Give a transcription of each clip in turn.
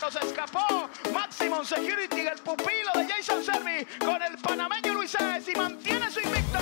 Se escapó Maximum Security, el pupilo de Jason Servi con el panameño Luis y mantiene su invicto.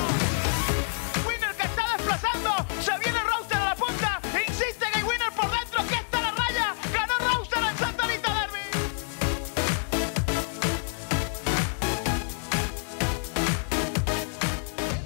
Winner que está desplazando, se viene Roster a la punta, insiste Gay Winner por dentro, que está la raya, ganó Roster en Santa Anita Derby.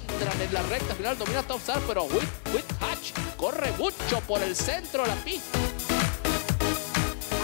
Entran en la recta final, domina Top Star, pero Whit Hatch corre mucho por el centro de la pista.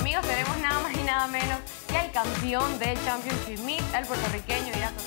Amigos, tenemos nada más y nada menos que el campeón del Championship Meet, el puertorriqueño Irato.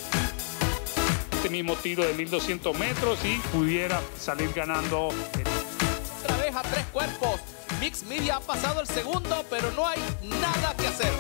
este mismo tiro de 1200 metros y pudiera salir ganando. Otra vez a tres cuerpos. Mix Media ha pasado el segundo, pero no hay nada que hacer.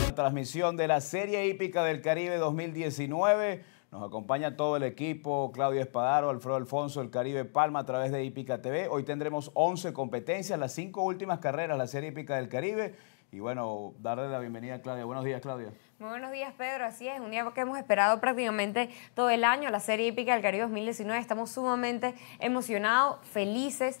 Transmisión de la Serie Hípica del Caribe 2019. Nos acompaña todo el equipo, Claudio Espadaro, Alfredo Alfonso, el Caribe Palma a través de Hípica TV. Hoy tendremos 11 competencias, las cinco últimas carreras, la Serie Hípica del Caribe. Y bueno, darle la bienvenida a Claudia. Buenos días, Claudia. Muy buenos días, Pedro. Así es, un día que hemos esperado prácticamente todo el año, la Serie Hípica del Caribe 2019. Estamos sumamente emocionados, felices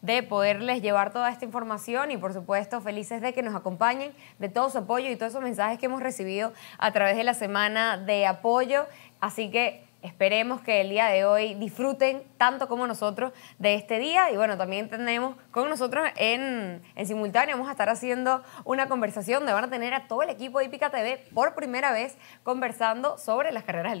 de poderles llevar toda esta información y, por supuesto, felices de que nos acompañen, de todo su apoyo y todos esos mensajes que hemos recibido a través de la semana de apoyo. Así que esperemos que el día de hoy disfruten tanto como nosotros de este día. Y bueno, también tenemos con nosotros en, en simultáneo, vamos a estar haciendo una conversación donde van a tener a todo el equipo de Hípica TV por primera vez conversando sobre las carreras del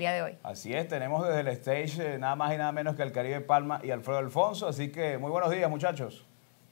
día de hoy. Así es, tenemos desde el stage eh, nada más y nada menos que el Caribe Palma y Alfredo Alfonso. Así que muy buenos días, muchachos.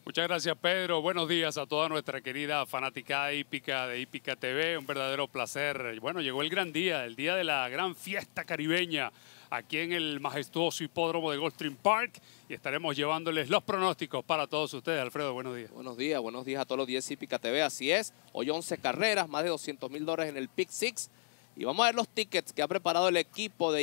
Muchas gracias, Pedro. Buenos días a toda nuestra querida fanática hípica de Hípica TV. Un verdadero placer. Bueno, llegó el gran día, el día de la gran fiesta caribeña aquí en el majestuoso hipódromo de Goldstream Park y estaremos llevándoles los pronósticos para todos ustedes. Alfredo, buenos días. Buenos días, buenos días a todos los 10 Hípica TV. Así es, hoy 11 carreras, más de 200 mil dólares en el Pick Six. Y vamos a ver los tickets que ha preparado el equipo de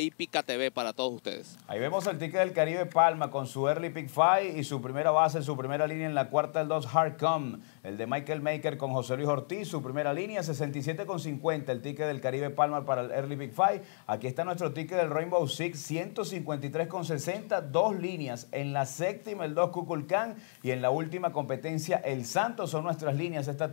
Hípica TV para todos ustedes. Ahí vemos el ticket del Caribe Palma con su early pick five y su primera base, su primera línea en la cuarta del 2 Hardcome. El de Michael Maker con José Luis Ortiz, su primera línea 67,50. El ticket del Caribe Palma para el early pick five. Aquí está nuestro ticket del Rainbow Six 153,60. Dos líneas. En la séptima el 2 Cuculcán y en la última competencia el Santos son nuestras líneas esta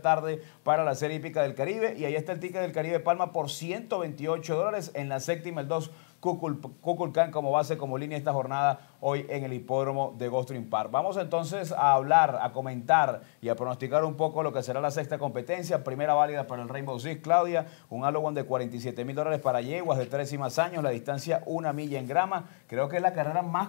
tarde para la serie hípica del Caribe. Y ahí está el ticket del Caribe Palma por 128 dólares. En la séptima el 2 Cuculcán como base, como línea esta jornada hoy en el hipódromo de Gostring Park. Vamos entonces a hablar, a comentar y a pronosticar un poco lo que será la sexta competencia. Primera válida para el Rainbow Six, Claudia. Un Halloween de 47 mil dólares para yeguas de tres y más años. La distancia una milla en grama. Creo que es la carrera más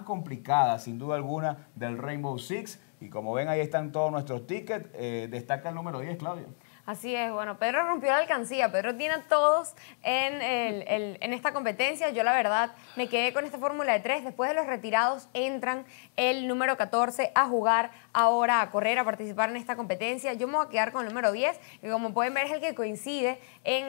complicada, sin duda alguna, del Rainbow Six. Y como ven, ahí están todos nuestros tickets. Eh, destaca el número 10, Claudia. Así es, bueno, Pedro rompió la alcancía, Pedro tiene a todos en, en esta competencia. Yo la verdad me quedé con esta fórmula de tres. Después de los retirados entran el número 14 a jugar ahora, a correr, a participar en esta competencia. Yo me voy a quedar con el número 10, que como pueden ver es el que coincide en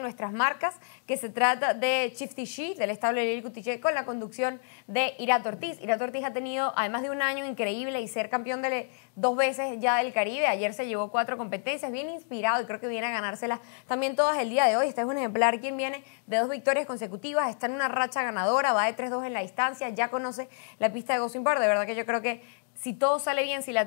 nuestras marcas, que se trata de Chifty She, del estable de Cutiche, con la conducción de Irato Ortiz. Irato Ortiz ha tenido, además de un año increíble y ser campeón de dos veces ya del Caribe, ayer se llevó cuatro competencias, bien inspirado y creo que viene a ganárselas también todas el día de hoy. Este es un ejemplar quien viene de dos victorias consecutivas, está en una racha ganadora, va de 3-2 en la distancia, ya conoce la pista de Gosling Park. De verdad que yo creo que si todo sale bien, si la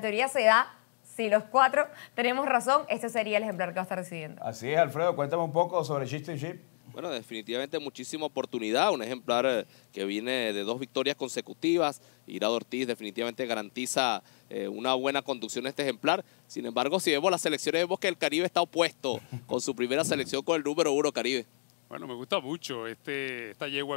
teoría se da, si los cuatro tenemos razón, este sería el ejemplar que va a estar decidiendo. Así es, Alfredo, cuéntame un poco sobre Shifty Ship. Bueno, definitivamente muchísima oportunidad, un ejemplar eh, que viene de dos victorias consecutivas. Irado Ortiz definitivamente garantiza eh, una buena conducción de este ejemplar. Sin embargo, si vemos las selecciones, vemos que el Caribe está opuesto con su primera selección con el número uno Caribe. Bueno, me gusta mucho este, esta yegua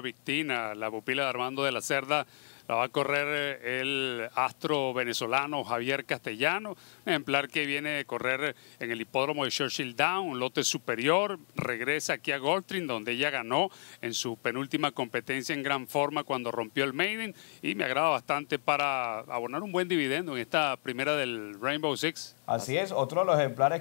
victina, la pupila de Armando de la Cerda. La va a correr eh, el astro venezolano Javier Castellano, ejemplar que viene de correr en el hipódromo de Churchill Down, un lote superior. Regresa aquí a Goldstream, donde ella ganó en su penúltima competencia en gran forma cuando rompió el Maiden. Y me agrada bastante para abonar un buen dividendo en esta primera del Rainbow Six. Así es, otro de los ejemplares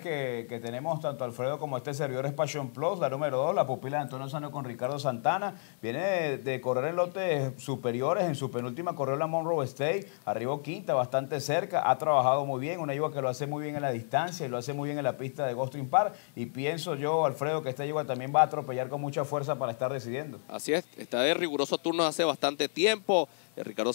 que, que tenemos, tanto Alfredo como este servidor es Passion Plus, la número 2, la pupila de Antonio Sano con Ricardo Santana. Viene de, de correr en lotes superiores, en su penúltima corrió la Monroe State, arribó quinta, bastante cerca, ha trabajado muy bien, una yegua que lo hace muy bien en la distancia y lo hace muy bien en la pista de Ghosting Park. Y pienso yo, Alfredo, que esta yegua también va a atropellar con mucha fuerza para estar decidiendo. Así es, está de riguroso turno hace bastante tiempo. Ricardo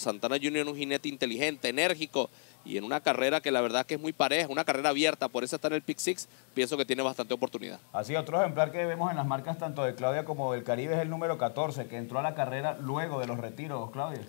Santana Jr. un jinete inteligente, enérgico y en una carrera que la verdad que es muy pareja, una carrera abierta, por eso está en el Pick Six, pienso que tiene bastante oportunidad. Así, otro ejemplar que vemos en las marcas tanto de Claudia como del Caribe es el número 14, que entró a la carrera luego de los retiros, Claudia.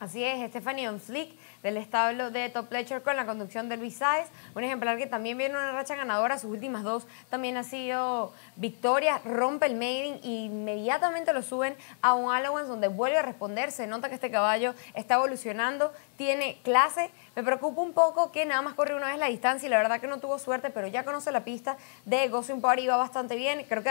Así es, Stephanie On Flick del establo de Top Pleasure con la conducción de Luis Sáez, un ejemplar que también viene una racha ganadora, sus últimas dos también ha sido victorias, rompe el maiden e inmediatamente lo suben a un Allowance donde vuelve a responder, se nota que este caballo está evolucionando, tiene clase, me preocupa un poco que nada más corre una vez la distancia y la verdad que no tuvo suerte, pero ya conoce la pista de Gossip Party, va bastante bien, creo que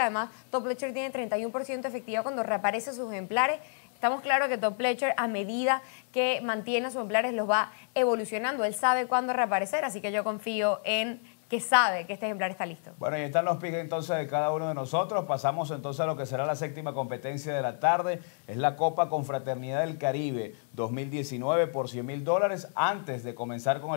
además Top Pleasure tiene 31% efectiva cuando reaparece sus ejemplares, Estamos claros que Top Pleasure, a medida que mantiene sus ejemplares, los va evolucionando. Él sabe cuándo reaparecer, así que yo confío en que sabe que este ejemplar está listo. Bueno, y están los picks entonces de cada uno de nosotros. Pasamos entonces a lo que será la séptima competencia de la tarde. Es la Copa Confraternidad del Caribe 2019 por 100 mil dólares. Antes de comenzar con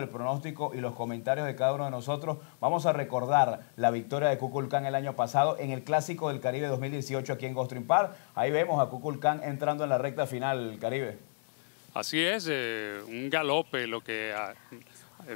el pronóstico y los comentarios de cada uno de nosotros, vamos a recordar la victoria de Kukulkan el año pasado en el Clásico del Caribe 2018 aquí en Gostrin Park. Ahí vemos a Kukulkan entrando en la recta final del Caribe. Así es, eh, un galope lo que ah,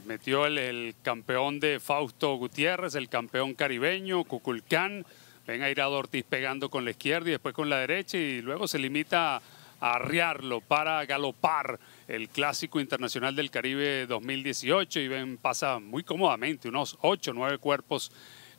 metió el, campeón de Fausto Gutiérrez, el campeón caribeño, Cuculcán. Ven a Irado Ortiz pegando con la izquierda y después con la derecha y luego se limita a arriarlo para galopar el Clásico Internacional del Caribe 2018 y ven pasa muy cómodamente, unos 8 o 9 cuerpos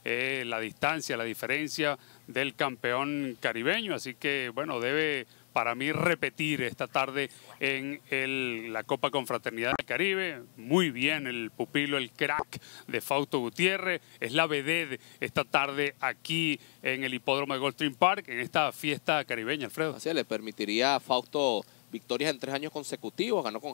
eh, la distancia, la diferencia del campeón caribeño, así que bueno, debe para mí repetir esta tarde en la Copa Confraternidad del Caribe. Muy bien el pupilo, el crack de Fausto Gutiérrez. Es la vedette esta tarde aquí en el hipódromo de Goldstream Park, en esta fiesta caribeña, Alfredo. Así le permitiría a Fausto victorias en tres años consecutivos. Ganó con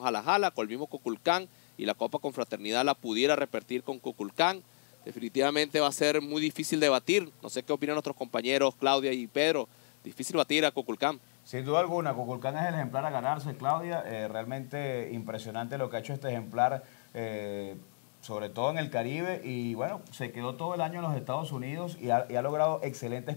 Jalajala, con el mismo Cuculcán y la Copa Confraternidad la pudiera repetir con Cuculcán. Definitivamente va a ser muy difícil de batir. No sé qué opinan nuestros compañeros Claudia y Pedro. Difícil batir a Cuculcán. Sin duda alguna, Cuculcán es el ejemplar a ganarse, Claudia. Eh, realmente impresionante lo que ha hecho este ejemplar, eh, sobre todo en el Caribe. Y bueno, se quedó todo el año en los Estados Unidos y ha, logrado excelentes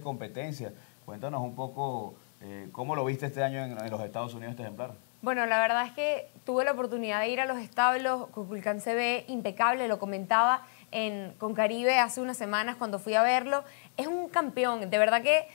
competencias. Cuéntanos un poco eh, cómo lo viste este año en, en, los Estados Unidos este ejemplar. Bueno, la verdad es que tuve la oportunidad de ir a los establos. Cuculcán se ve impecable, lo comentaba en, con Caribe hace unas semanas cuando fui a verlo. Es un campeón, de verdad que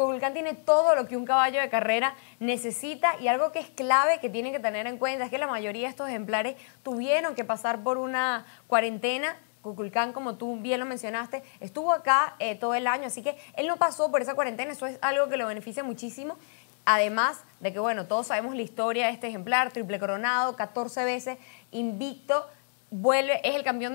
Kukulkan tiene todo lo que un caballo de carrera necesita y algo que es clave que tienen que tener en cuenta es que la mayoría de estos ejemplares tuvieron que pasar por una cuarentena. Kukulkan, como tú bien lo mencionaste, estuvo acá eh, todo el año, así que él no pasó por esa cuarentena, eso es algo que lo beneficia muchísimo. Además de que, bueno, todos sabemos la historia de este ejemplar, triple coronado, 14 veces invicto, vuelve, es el campeón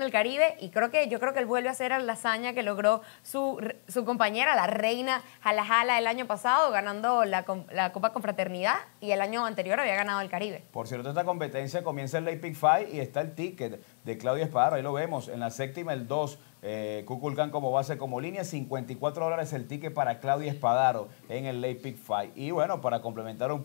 del Caribe y creo que yo creo que él vuelve a hacer la hazaña que logró su, su compañera, la reina Jalajala el año pasado, ganando la, la, Copa Confraternidad y el año anterior había ganado el Caribe. Por cierto, esta competencia comienza el Late Pick Five y está el ticket de Claudia Espadaro, ahí lo vemos, en la séptima el 2, eh, como base, como línea, 54 dólares el ticket para Claudia Espadaro en el Late Pick Five. Y bueno, para complementar un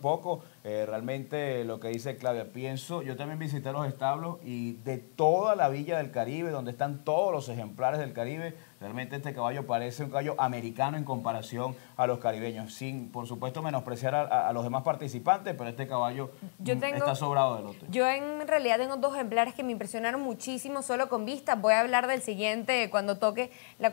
poco, eh, realmente lo que dice Claudia, pienso, yo también visité los establos y de toda la villa del Caribe, donde están todos los ejemplares del Caribe, realmente este caballo parece un caballo americano en comparación a los caribeños, sin por supuesto menospreciar a, a los demás participantes, pero este caballo yo tengo, está sobrado de lote. Yo en realidad tengo dos ejemplares que me impresionaron muchísimo solo con vista, voy a hablar del siguiente cuando toque la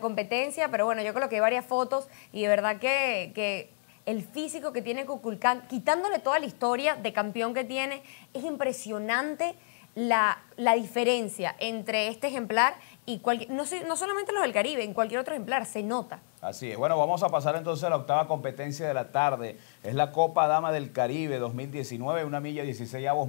competencia, pero bueno, yo coloqué varias fotos y de verdad que, que el físico que tiene Kukulkan, quitándole toda la historia de campeón que tiene, es impresionante la, la diferencia entre este ejemplar y no, solamente los del Caribe, en cualquier otro ejemplar se nota. Así es. Bueno, vamos a pasar entonces a la octava competencia de la tarde. Es la Copa Dama del Caribe 2019, una milla 16 avos,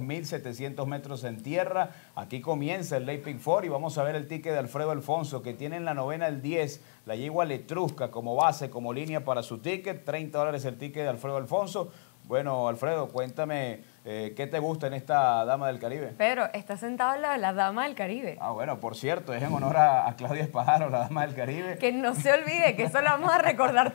1700 metros en tierra. Aquí comienza el Late Four y vamos a ver el ticket de Alfredo Alfonso, que tiene en la novena el 10, la yegua Letrusca como base, como línea para su ticket. 30 dólares el ticket de Alfredo Alfonso. Bueno, Alfredo, cuéntame Eh, ¿Qué te gusta en esta Dama del Caribe? Pedro, está sentado la, la Dama del Caribe. Ah, bueno, por cierto, es en honor a, a Claudia Espadaro, la Dama del Caribe. Que no se olvide que eso lo vamos a recordar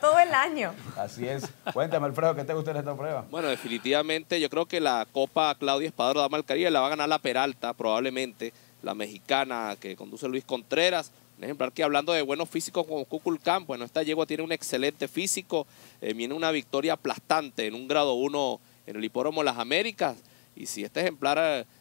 todo el año. Así es. Cuéntame, Alfredo, ¿qué te gusta en esta prueba? Bueno, definitivamente yo creo que la Copa Claudia Espadaro Dama del Caribe la va a ganar la Peralta, probablemente, la mexicana que conduce Luis Contreras. Un ejemplar que hablando de buenos físicos como Cuculcán, bueno, esta yegua tiene un excelente físico, eh, viene una victoria aplastante en un grado 1 en el hipódromo Las Américas. Y si este ejemplar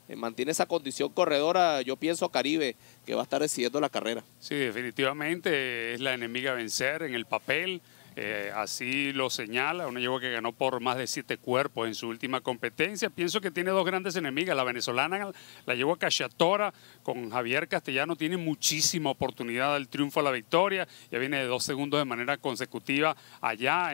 eh, mantiene esa condición corredora, yo pienso Caribe que va a estar decidiendo la carrera. Sí, definitivamente es la enemiga a vencer en el papel. Eh, así lo señala, una yegua que ganó por más de siete cuerpos en su última competencia. Pienso que tiene dos grandes enemigas, la venezolana, la yegua Cachatora con Javier Castellano, tiene muchísima oportunidad del triunfo a la victoria, ya viene de dos segundos de manera consecutiva allá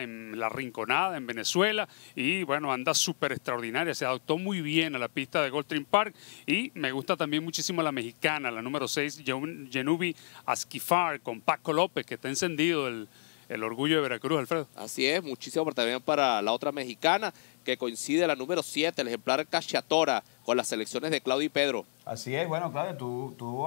en La Rinconada, en Venezuela, y bueno, anda súper extraordinaria, se adaptó muy bien a la pista de Goldstream Park, y me gusta también muchísimo la mexicana, la número 6, Genubi Asquifar, con Paco López, que está encendido el el orgullo de Veracruz, Alfredo. Así es, muchísimo también para la otra mexicana, que coincide la número 7, el ejemplar Cachatora, con las selecciones de Claudio y Pedro. Así es, bueno, Claudio, tú, tú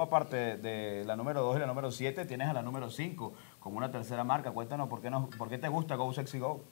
aparte de la número 2 y la número 7, tienes a la número 5 como una tercera marca. Cuéntanos, ¿por qué, no, por qué te gusta Go Sexy Go?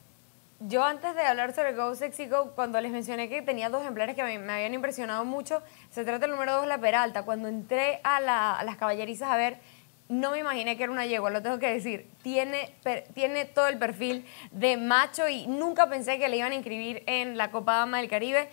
Yo antes de hablar sobre Go Sexy Go, cuando les mencioné que tenía dos ejemplares que me, habían impresionado mucho, se trata del número 2, la Peralta. Cuando entré a, a las caballerizas a ver no me imaginé que era una yegua, lo tengo que decir. Tiene, tiene todo el perfil de macho y nunca pensé que le iban a inscribir en la Copa Dama del Caribe.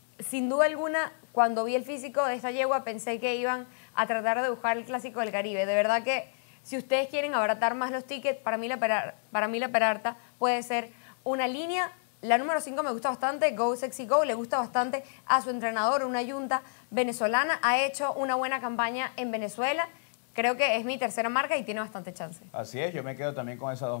Sin duda alguna, cuando vi el físico de esta yegua, pensé que iban a tratar de buscar el clásico del Caribe. De verdad que si ustedes quieren abaratar más los tickets, para mí la, para mí la Perarta puede ser una línea. La número 5 me gusta bastante, Go Sexy Go, le gusta bastante a su entrenador, una yunta venezolana. Ha hecho una buena campaña en Venezuela creo que es mi tercera marca y tiene bastante chance. Así es, yo me quedo también con esas dos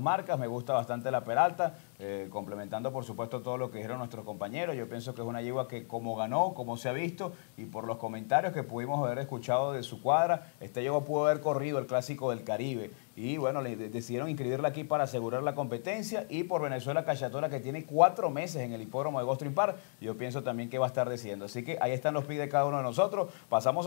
marcas, me gusta bastante la Peralta, eh, complementando por supuesto todo lo que dijeron nuestros compañeros, yo pienso que es una yegua que como ganó, como se ha visto y por los comentarios que pudimos haber escuchado de su cuadra, esta yegua pudo haber corrido el Clásico del Caribe y bueno, le decidieron inscribirla aquí para asegurar la competencia y por Venezuela Cachatora que tiene cuatro meses en el hipódromo de Gostrin Park, yo pienso también que va a estar decidiendo. Así que ahí están los pies de cada uno de nosotros. Pasamos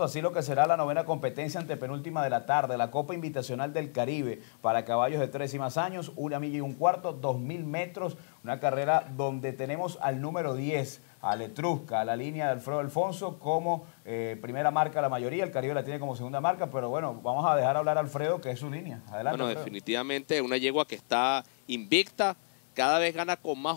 así lo que será la novena competencia antepenúltima de la tarde, la Copa Invitacional del Caribe para caballos de tres y más años, una milla y un cuarto, dos mil metros, una carrera donde tenemos al número 10 a Letrusca, a la línea de Alfredo Alfonso como eh, primera marca la mayoría, el Caribe la tiene como segunda marca, pero bueno, vamos a dejar hablar a Alfredo, que es su línea. Adelante. Bueno, definitivamente una yegua que está invicta, cada vez gana con más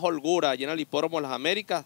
holgura llena el hipódromo Las Américas.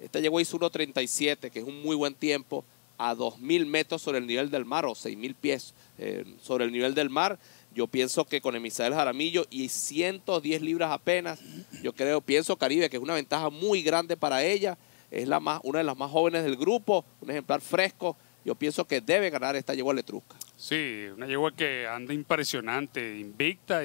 Esta yegua hizo 1.37, que es un muy buen tiempo, a 2.000 metros sobre el nivel del mar, o 6.000 pies eh, sobre el nivel del mar. Yo pienso que con Emisael Jaramillo y 110 libras apenas, yo creo, pienso Caribe, que es una ventaja muy grande para ella es la más, una de las más jóvenes del grupo, un ejemplar fresco. Yo pienso que debe ganar esta yegua Letrusca. Sí, una yegua que anda impresionante, invicta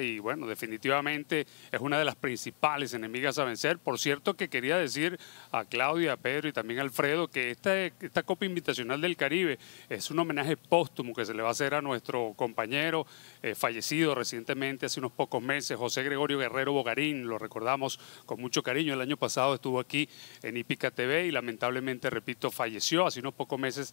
y bueno, definitivamente es una de las principales enemigas a vencer. Por cierto que quería decir a Claudia, a Pedro y también a Alfredo que esta, esta Copa Invitacional del Caribe es un homenaje póstumo que se le va a hacer a nuestro compañero eh, fallecido recientemente hace unos pocos meses, José Gregorio Guerrero Bogarín, lo recordamos con mucho cariño. El año pasado estuvo aquí en Hípica TV y lamentablemente, repito, falleció hace unos pocos meses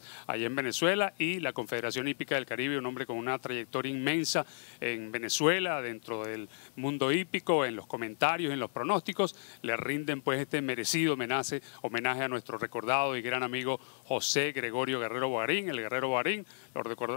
allá en Venezuela y la Confederación Hípica del Caribe un hombre con una trayectoria inmensa en Venezuela, dentro del mundo hípico, en los comentarios, en los pronósticos, le rinden pues este merecido homenaje, homenaje a nuestro recordado y gran amigo José Gregorio Guerrero Bogarín, el Guerrero Bogarín,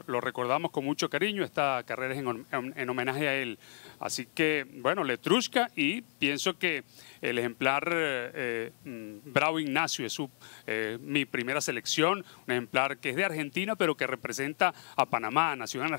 lo, recordamos con mucho cariño, esta carrera es en, homenaje a él. Así que, bueno, Letrushka y pienso que el ejemplar eh, mm, Bravo Ignacio es su, eh, mi primera selección, un ejemplar que es de Argentina, pero que representa a Panamá, nació en,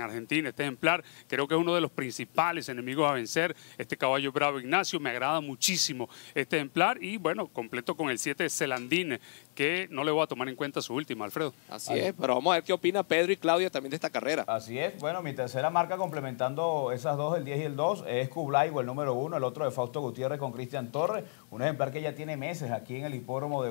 Argentina. Este ejemplar creo que es uno de los principales enemigos a vencer. Este caballo Bravo Ignacio me agrada muchísimo este ejemplar y, bueno, completo con el 7 Celandine, que no le voy a tomar en cuenta su último, Alfredo. Así es, pero vamos a ver qué opina Pedro y Claudia también de esta carrera. Así es, bueno, mi tercera marca complementando esas dos, el 10 y el 2, es Kublai, el número 1, el otro de Fausto Gutiérrez con Cristian Torres, un ejemplar que ya tiene meses aquí en el hipódromo de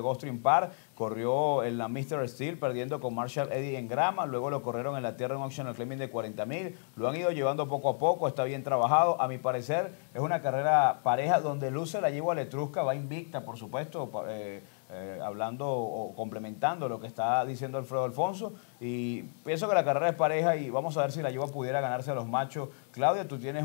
Gostrin Park, corrió en la Mr. Steel perdiendo con Marshall Eddy en grama, luego lo corrieron en la Tierra en Auction Claiming de 40 mil, lo han ido llevando poco a poco, está bien trabajado, a mi parecer es una carrera pareja donde luce la yegua Letrusca, va invicta por supuesto, eh, eh, hablando o complementando lo que está diciendo Alfredo Alfonso. Y pienso que la carrera es pareja y vamos a ver si la Yuba pudiera ganarse a los machos. Claudia, tú tienes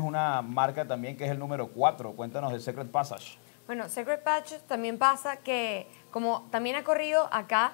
una marca también que es el número 4. Cuéntanos de Secret Passage. Bueno, Secret Passage también pasa que como también ha corrido acá,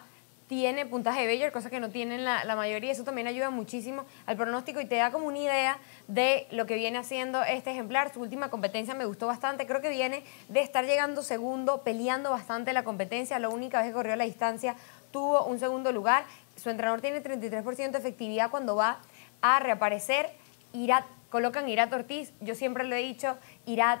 tiene puntaje Bayer, cosa que no tienen la, la, mayoría. Eso también ayuda muchísimo al pronóstico y te da como una idea de lo que viene haciendo este ejemplar. Su última competencia me gustó bastante. Creo que viene de estar llegando segundo, peleando bastante la competencia. La única vez que corrió la distancia tuvo un segundo lugar. Su entrenador tiene 33% de efectividad cuando va a reaparecer. Irat, colocan Irat Ortiz. Yo siempre lo he dicho, Irat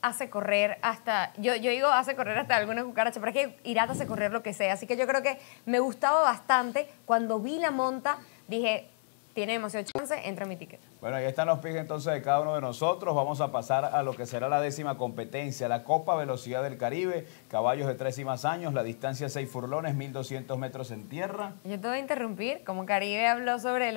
hace correr hasta, yo, digo hace correr hasta alguna cucaracha, pero es que Irat hace correr lo que sea. Así que yo creo que me gustaba bastante. Cuando vi la monta, dije, tiene demasiado chance, entra mi ticket. Bueno, ahí están los picks entonces de cada uno de nosotros. Vamos a pasar a lo que será la décima competencia, la Copa Velocidad del Caribe, caballos de tres y más años, la distancia 6 furlones, 1200 metros en tierra. Yo te voy a interrumpir, como Caribe habló sobre el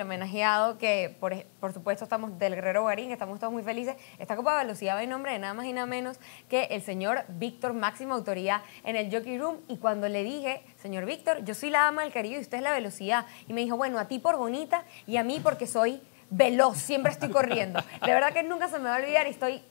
homenajeado, que por, por supuesto estamos del Guerrero Garín, que estamos todos muy felices. Esta Copa Velocidad va en nombre de nada más y nada menos que el señor Víctor, máxima autoridad en el Jockey Room. Y cuando le dije, señor Víctor, yo soy la ama del Caribe y usted es la velocidad. Y me dijo, bueno, a ti por bonita y a mí porque soy veloz, siempre estoy corriendo. De verdad que nunca se me va a olvidar y estoy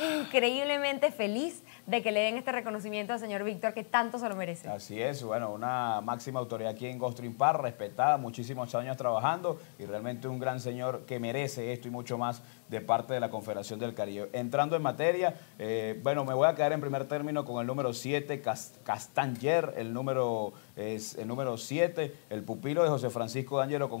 increíblemente feliz de que le den este reconocimiento al señor Víctor, que tanto se lo merece. Así es, bueno, una máxima autoridad aquí en Gostrin Par, respetada, muchísimos años trabajando y realmente un gran señor que merece esto y mucho más de parte de la Confederación del Caribe. Entrando en materia, eh, bueno, me voy a quedar en primer término con el número 7, Castanger, el número es el número 7, el pupilo de José Francisco D'Angelo con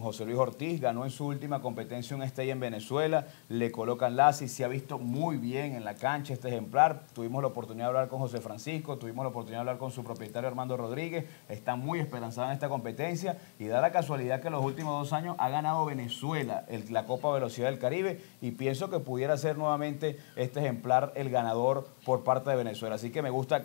José Luis Ortiz, ganó en su última competencia un stay en Venezuela, le colocan Lassi, se ha visto muy bien en la cancha este ejemplar, tuvimos la oportunidad de hablar con José Francisco, tuvimos la oportunidad de hablar con su propietario Armando Rodríguez, está muy esperanzado en esta competencia y da la casualidad que los últimos dos años ha ganado Venezuela la Copa Velocidad del Caribe y pienso que pudiera ser nuevamente este ejemplar el ganador por parte de Venezuela. Así que me gusta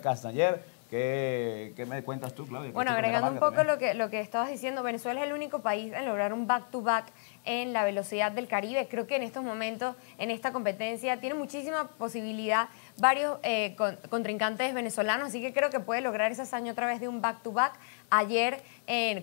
Castañer. ¿Qué, ¿Qué, me cuentas tú, Claudia? Bueno, agregando un poco lo que, lo que estabas diciendo, Venezuela es el único país en lograr un back-to-back -back en la velocidad del Caribe. Creo que en estos momentos, en esta competencia, tiene muchísima posibilidad varios eh, contrincantes venezolanos, así que creo que puede lograr ese hazaña otra vez de un back-to-back. Ayer,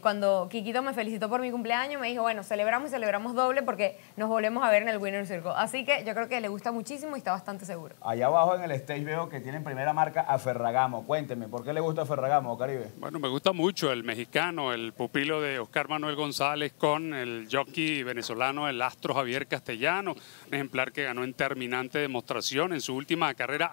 cuando Kikito me felicitó por mi cumpleaños, me dijo, bueno, celebramos y celebramos doble porque nos volvemos a ver en el Winner Circle. Así que yo creo que le gusta muchísimo y está bastante seguro. Allá abajo en el stage veo que tienen primera marca a Ferragamo. Cuénteme, ¿por qué le gusta a Ferragamo, Caribe? Bueno, me gusta mucho el mexicano, el pupilo de Oscar Manuel González con el jockey venezolano, el astro Javier Castellano, un ejemplar que ganó en terminante demostración en su última carrera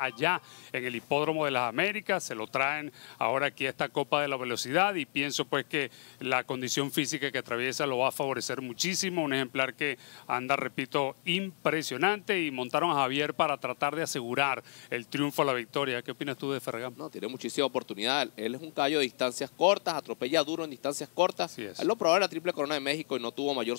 allá en el Hipódromo de las Américas. Se lo traen ahora aquí a esta Copa de la Velocidad y pienso pues que la condición física que atraviesa lo va a favorecer muchísimo. Un ejemplar que anda, repito, impresionante y montaron a Javier para tratar de asegurar el triunfo a la victoria. ¿Qué opinas tú de Ferragamo? No, tiene muchísima oportunidad. Él es un callo de distancias cortas, atropella duro en distancias cortas. Él lo probó en la Triple Corona de México y no tuvo mayor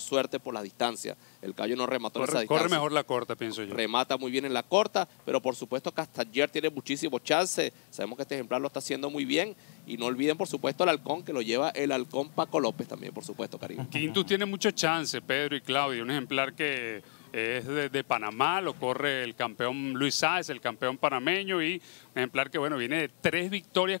suerte por las distancias. El callo no remató corre, en esa distancia. Corre mejor la corta, pienso yo. Remata muy bien en la corta, pero por supuesto que hasta ayer tiene muchísimos chances. Sabemos que este ejemplar lo está haciendo muy bien. Y no olviden, por supuesto, el halcón, que lo lleva el halcón Paco López también, por supuesto, Caribe. Quintus tiene muchos chances, Pedro y Claudio. Un ejemplar que es de, de, Panamá, lo corre el campeón Luis Sáez, el campeón panameño, y un ejemplar que, bueno, viene de tres victorias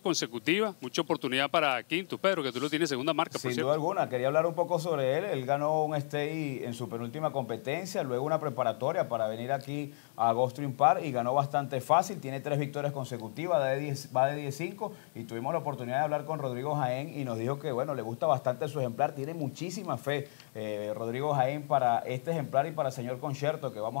consecutivas, mucha oportunidad para Quintus, Pedro, que tú lo tienes segunda marca, Sin por duda alguna, quería hablar un poco sobre él, él ganó un stay en su penúltima competencia, luego una preparatoria para venir aquí a Gostring Park y ganó bastante fácil, tiene tres victorias consecutivas, va de 10, va de 10-5 y tuvimos la oportunidad de hablar con Rodrigo Jaén y nos dijo que, bueno, le gusta bastante su ejemplar, tiene muchísima fe eh, Rodrigo Jaén para este ejemplar y para el señor Concierto, que vamos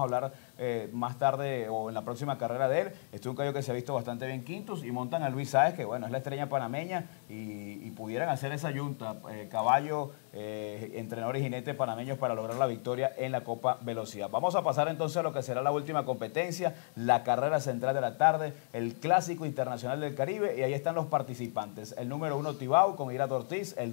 a hablar eh, más tarde o en la próxima carrera de él. Este es un caballo que se ha visto bastante bien quintos y montan a Luis Sáez, que bueno, es la estrella panameña y, pudieran hacer esa yunta, eh, caballo, eh, entrenador y jinete panameños para lograr la victoria en la Copa Velocidad. Vamos a pasar entonces a lo que será la última competencia, la carrera central de la tarde, el Clásico Internacional del Caribe y ahí están los participantes. El número uno Tibau con Irato Ortiz, el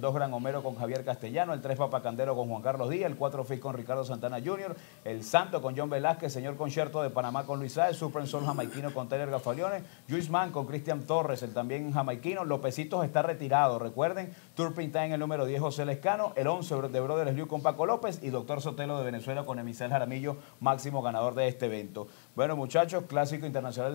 dos Gran Homero con Javier Castellano, el tres Papacandero con Juan Carlos Díaz, el cuatro Fis con Ricardo Santana Jr., el Santo con John Velázquez, señor Concierto de Panamá con Luis Sáez, Supren Sol jamaiquino con Taylor Gafalione, Man con Cristian Torres, el también jamaiquino, Lopecitos está retirado, recuerden, Turpin en el número 10 José Lescano, el 11 de Brothers Liu con Paco López y Doctor Sotelo de Venezuela con Emisel Jaramillo, máximo ganador de este evento. Bueno muchachos, Clásico Internacional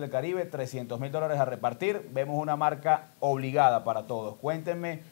del Caribe, 300 mil dólares a repartir, vemos una marca obligada para todos. Cuéntenme,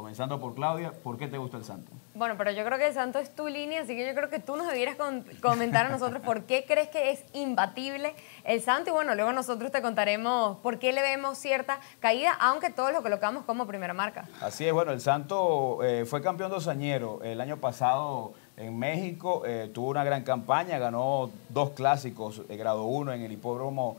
comenzando por Claudia, ¿por qué te gusta el Santo? Bueno, pero yo creo que el Santo es tu línea, así que yo creo que tú nos debieras comentar a nosotros por qué crees que es imbatible el Santo y bueno, luego nosotros te contaremos por qué le vemos cierta caída, aunque todos lo colocamos como primera marca. Así es, bueno, el Santo eh, fue campeón dosañero el año pasado en México, eh, tuvo una gran campaña, ganó dos clásicos de grado 1 en el hipódromo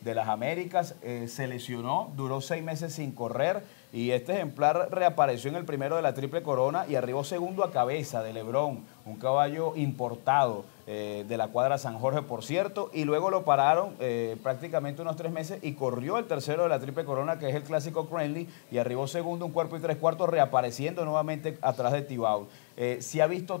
de las Américas, eh, se lesionó, duró seis meses sin correr y este ejemplar reapareció en el primero de la Triple Corona y arribó segundo a cabeza de Lebrón, un caballo importado eh, de la cuadra San Jorge, por cierto, y luego lo pararon eh, prácticamente unos tres meses y corrió el tercero de la Triple Corona, que es el clásico Cranley, y arribó segundo, un cuerpo y tres cuartos, reapareciendo nuevamente atrás de Tibau. Eh, se ha visto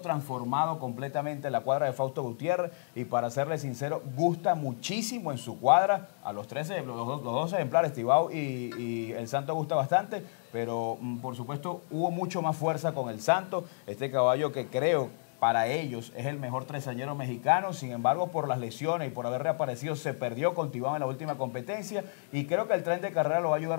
transformado completamente la cuadra de Fausto Gutiérrez y para serle sincero, gusta muchísimo en su cuadra. A los, 13, los, los dos ejemplares, Tibau y el Santo gusta bastante, pero mm, por supuesto hubo mucho más fuerza con el Santo. Este caballo que creo para ellos es el mejor tresañero mexicano, sin embargo por las lesiones y por haber reaparecido se perdió con en la última competencia. Y creo que el tren de carrera lo va a ayudar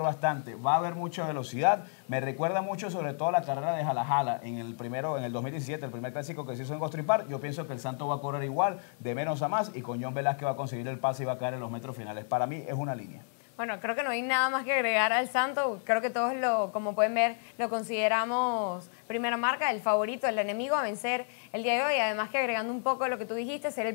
bastante, va a haber mucha velocidad, me recuerda mucho sobre todo la carrera de Jalajala en el primero, en el 2017, el primer clásico que se hizo en Gostri Park, yo pienso que el Santo va a correr igual, de menos a más y con John Velázquez va a conseguir el pase y va a caer en los metros finales, para mí es una línea. Bueno, creo que no hay nada más que agregar al Santo. Creo que todos lo, como pueden ver, lo consideramos primera marca, el favorito, el enemigo a vencer el día de hoy. Además que agregando un poco lo que tú dijiste, ser el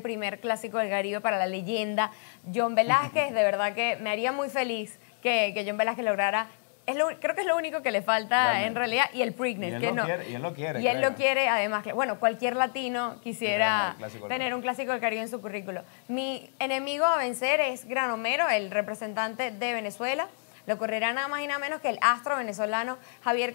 primer clásico del Caribe para la leyenda John Velázquez. De verdad que me haría muy feliz que, que John Velázquez lograra creo que es lo único que le falta en realidad y el Preakness, que no. y él lo quiere. Y él lo quiere, además, que, bueno, cualquier latino quisiera tener un clásico del Caribe en su currículo. Mi enemigo a vencer es Granomero, el representante de Venezuela. Lo correrá nada más y nada menos que el astro venezolano Javier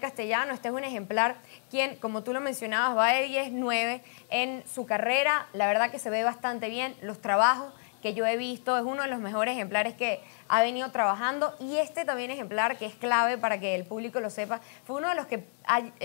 Castellano. Este es un ejemplar quien, como tú lo mencionabas, va de 10-9 en su carrera. La verdad que se ve bastante bien. Los trabajos que yo he visto es uno de los mejores ejemplares que ha venido trabajando y este también ejemplar que es clave para que el público lo sepa, fue uno de los que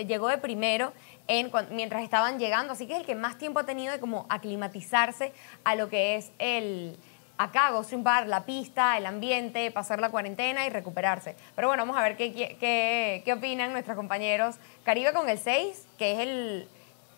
llegó de primero en, mientras estaban llegando, así que es el que más tiempo ha tenido de como aclimatizarse a lo que es el acá, Bar, la pista, el ambiente, pasar la cuarentena y recuperarse. Pero bueno, vamos a ver qué, qué, qué opinan nuestros compañeros. Caribe con el 6, que es el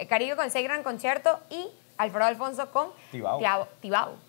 Caribe con el 6 Gran Concierto y Alfredo Alfonso con Tibau. Tibau.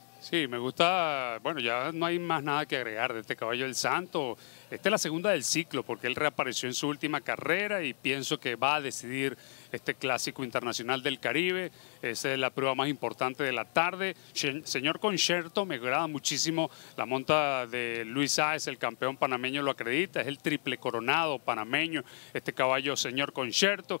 Sí, me gusta, bueno, ya no hay más nada que agregar de este caballo del santo. Esta es la segunda del ciclo porque él reapareció en su última carrera y pienso que va a decidir este clásico internacional del Caribe. Esa es la prueba más importante de la tarde. Señor Concierto, me agrada muchísimo la monta de Luis Sáez, el campeón panameño lo acredita, es el triple coronado panameño, este caballo Señor Concierto,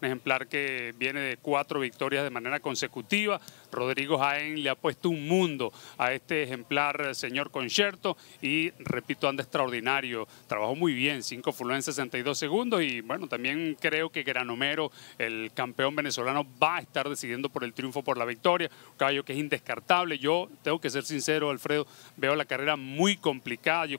un ejemplar que viene de cuatro victorias de manera consecutiva. Rodrigo Jaén le ha puesto un mundo a este ejemplar Señor Concierto y repito, anda extraordinario, trabajó muy bien, cinco furlón en 62 segundos y bueno, también creo que Granomero, el campeón venezolano va a estar decidiendo por el triunfo, por la victoria. Un caballo que es indescartable. Yo tengo que ser sincero, Alfredo, veo la carrera muy complicada. Yo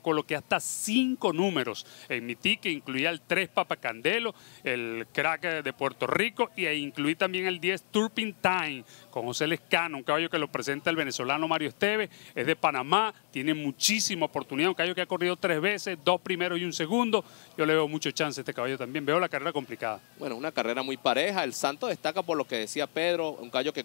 coloqué hasta cinco números en mi ticket, incluía el 3 Papacandelo, el crack de Puerto Rico y incluí también el 10 Turpin Time con José Lescano, un caballo que lo presenta el venezolano Mario Esteve, es de Panamá, tiene muchísima oportunidad, un caballo que ha corrido tres veces, dos primeros y un segundo. Yo le veo mucho chance a este caballo también, veo la carrera complicada. Bueno, una carrera muy pareja, el Santo destaca por lo que decía Pedro, un caballo que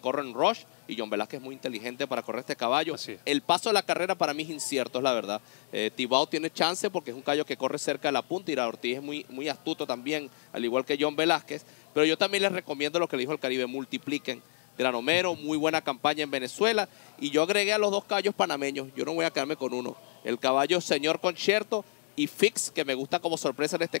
corre en rush y John Velázquez es muy inteligente para correr este caballo. El paso de la carrera para mí es incierto, es la verdad. Eh, Tibao tiene chance porque es un caballo que corre cerca de la punta y la Ortiz es muy, muy astuto también, al igual que John Velázquez. Pero yo también les recomiendo lo que le dijo el Caribe, multipliquen Granomero, muy buena campaña en Venezuela. Y yo agregué a los dos caballos panameños, yo no voy a quedarme con uno. El caballo Señor Concierto y Fix, que me gusta como sorpresa en este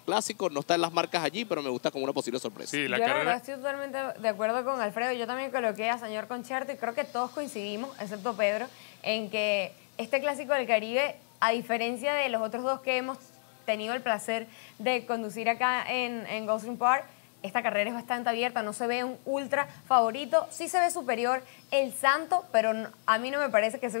clásico. No está en las marcas allí, pero me gusta como una posible sorpresa. Sí, la yo carrera... estoy totalmente de acuerdo con Alfredo. Yo también coloqué a Señor Concierto y creo que todos coincidimos, excepto Pedro, en que este clásico del Caribe, a diferencia de los otros dos que hemos tenido el placer de conducir acá en, en Park, esta carrera es bastante abierta, no se ve un ultra favorito, sí se ve superior el Santo, pero a mí no me parece que sea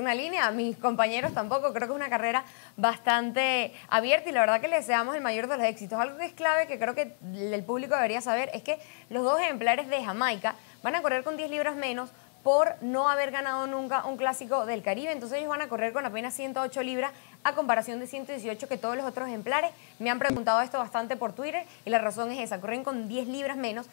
una línea, a mis compañeros tampoco, creo que es una carrera bastante abierta y la verdad que le deseamos el mayor de los éxitos. Algo que es clave que creo que el público debería saber es que los dos ejemplares de Jamaica van a correr con 10 libras menos, por no haber ganado nunca un clásico del Caribe. Entonces ellos van a correr con apenas 108 libras a comparación de 118 que todos los otros ejemplares. Me han preguntado esto bastante por Twitter y la razón es esa, corren con 10 libras menos.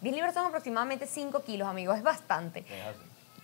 10 libras son aproximadamente 5 kilos, amigos, es bastante.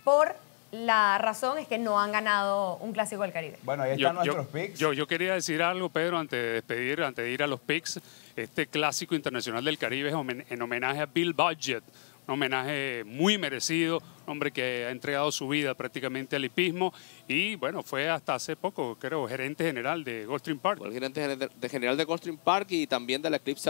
Por la razón es que no han ganado un clásico del Caribe. Bueno, ahí están nuestros picks. Yo, yo quería decir algo, Pedro, antes de despedir, antes de ir a los picks. Este clásico internacional del Caribe es en homenaje a Bill Budget, un homenaje muy merecido, hombre que ha entregado su vida prácticamente al hipismo y bueno, fue hasta hace poco, creo, gerente general de Goldstream Park. el gerente de, general de Goldstream Park y también de la Eclipse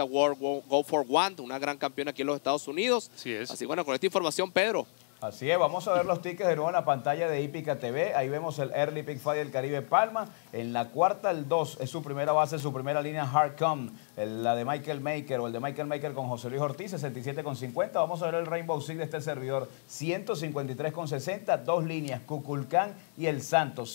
Award Go, for One, una gran campeona aquí en los Estados Unidos. Así es. Así bueno, con esta información, Pedro, Así es, vamos a ver los tickets de nuevo en la pantalla de Hípica TV. Ahí vemos el Early Pick Fight del Caribe Palma. En la cuarta, el 2 es su primera base, su primera línea Hardcom. La de Michael Maker o el de Michael Maker con José Luis Ortiz, 67,50. Vamos a ver el Rainbow Six de este servidor, 153,60. Dos líneas, Cuculcán y el Santos.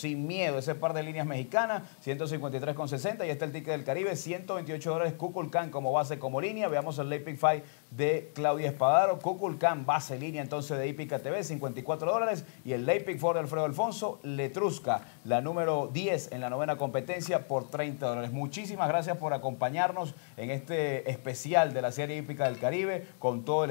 Sin miedo, ese par de líneas mexicanas, 153,60. Y este el ticket del Caribe, 128 dólares, Cuculcán como base, como línea. Veamos el Late Fight de Claudia Espadaro. Cuculcán, base, línea entonces de Hípica TV, 54 dólares. Y el Late Pick Ford de Alfredo Alfonso, Letrusca, la número 10 en la novena competencia por 30 dólares. Muchísimas gracias por acompañarnos en este especial de la Serie Hípica del Caribe con todo el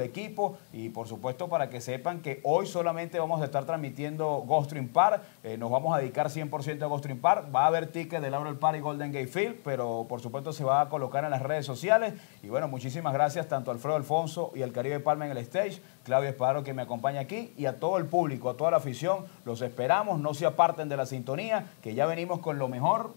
equipo. Y por supuesto para que sepan que hoy solamente vamos a estar transmitiendo Ghost Park. Eh, nos vamos a dedicar 100% a Ghost Park. Va a haber tickets de Laurel Park y Golden Gate Field, pero por supuesto se va a colocar en las redes sociales. Y bueno, muchísimas gracias tanto a Alfredo Alfonso y al Caribe Palma en el stage. Claudio Espadaro que me acompaña aquí y a todo el público, a toda la afición. Los esperamos, no se aparten de la sintonía, que ya venimos con lo mejor.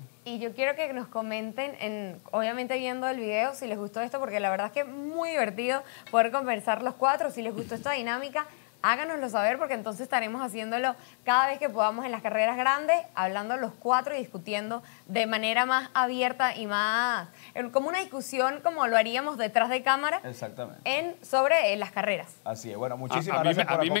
Y yo quiero que nos comenten, en, obviamente viendo el video, si les gustó esto, porque la verdad es que es muy divertido poder conversar los cuatro, si les gustó esta dinámica háganoslo saber porque entonces estaremos haciéndolo cada vez que podamos en las carreras grandes, hablando los cuatro y discutiendo de manera más abierta y más, como una discusión como lo haríamos detrás de cámara. Exactamente. En, sobre eh, las carreras. Así es. Bueno, muchísimas a, gracias. Mí, a mí me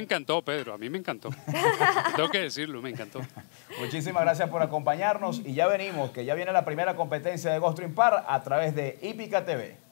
encantó, Pedro, a mí me encantó. Tengo que decirlo, me encantó. muchísimas gracias por acompañarnos y ya venimos, que ya viene la primera competencia de Ghost Par a través de Hípica TV.